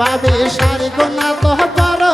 ভাবে সারি কোনা তো বড়